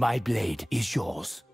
My blade is yours.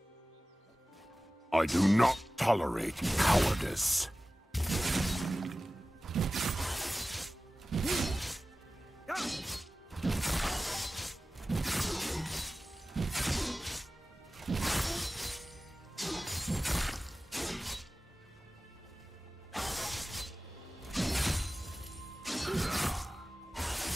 I do not tolerate cowardice.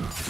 Red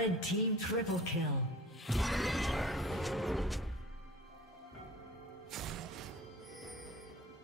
Red team triple kill.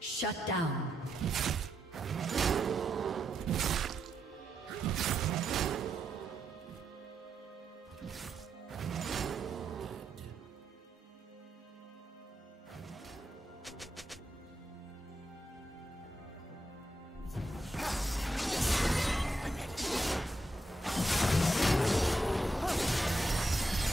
Shut down.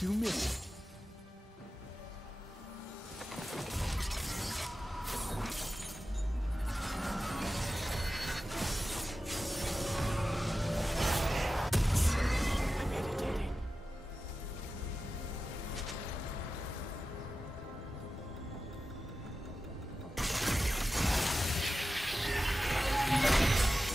filme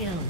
kill.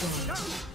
Team's